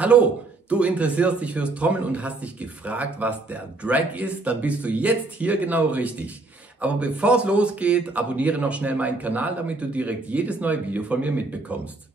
Hallo, du interessierst dich fürs Trommeln und hast dich gefragt, was der Drag ist? Dann bist du jetzt hier genau richtig. Aber bevor es losgeht, abonniere noch schnell meinen Kanal, damit du direkt jedes neue Video von mir mitbekommst.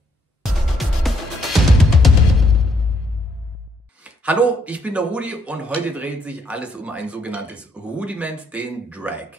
Hallo, ich bin der Rudi und heute dreht sich alles um ein sogenanntes Rudiment, den Drag.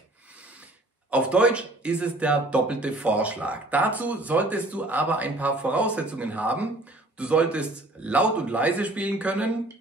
Auf Deutsch ist es der doppelte Vorschlag. Dazu solltest du aber ein paar Voraussetzungen haben Du solltest laut und leise spielen können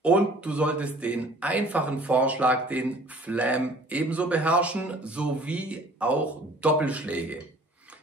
und du solltest den einfachen Vorschlag, den Flam, ebenso beherrschen, sowie auch Doppelschläge.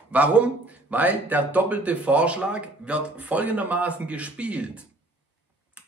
Warum? Weil der doppelte Vorschlag wird folgendermaßen gespielt.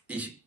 Ich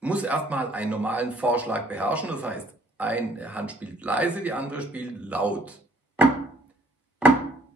muss erstmal einen normalen Vorschlag beherrschen, das heißt, eine Hand spielt leise, die andere spielt laut.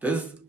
Das ist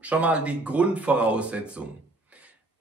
schon mal die Grundvoraussetzung.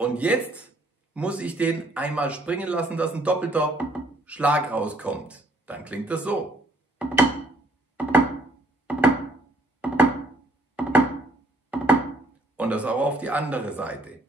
Und jetzt muss ich den einmal springen lassen, dass ein doppelter Schlag rauskommt. Dann klingt das so. Und das auch auf die andere Seite.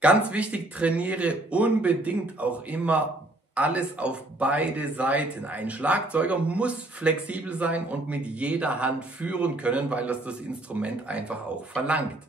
Ganz wichtig, trainiere unbedingt auch immer alles auf beide Seiten. Ein Schlagzeuger muss flexibel sein und mit jeder Hand führen können, weil das das Instrument einfach auch verlangt.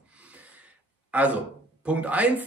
Also, Punkt 1,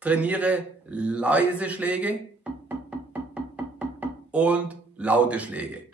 trainiere leise Schläge und laute Schläge.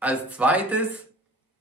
Als zweites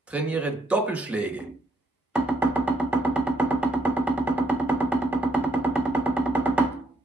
trainiere Doppelschläge.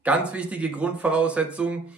Ganz wichtige Grundvoraussetzung.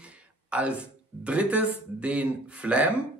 Als drittes den Flam.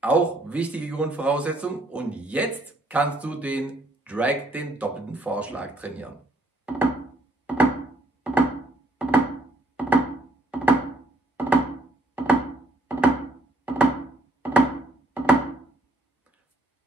Auch wichtige Grundvoraussetzung. Und jetzt kannst du den Drag, den doppelten Vorschlag trainieren.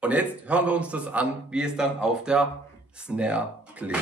Und jetzt hören wir uns das an, wie es dann auf der Snare klingt.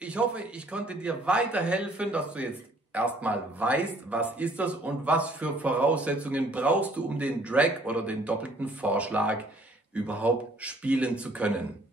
Ich hoffe, ich konnte dir weiterhelfen, dass du jetzt erstmal weißt, was ist das und was für Voraussetzungen brauchst du, um den Drag oder den doppelten Vorschlag überhaupt spielen zu können.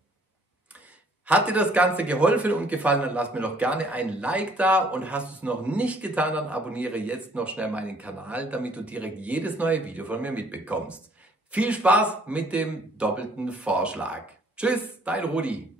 Hat dir das Ganze geholfen und gefallen, dann lass mir doch gerne ein Like da und hast du es noch nicht getan, dann abonniere jetzt noch schnell meinen Kanal, damit du direkt jedes neue Video von mir mitbekommst. Viel Spaß mit dem doppelten Vorschlag. Tschüss, dein Rudi.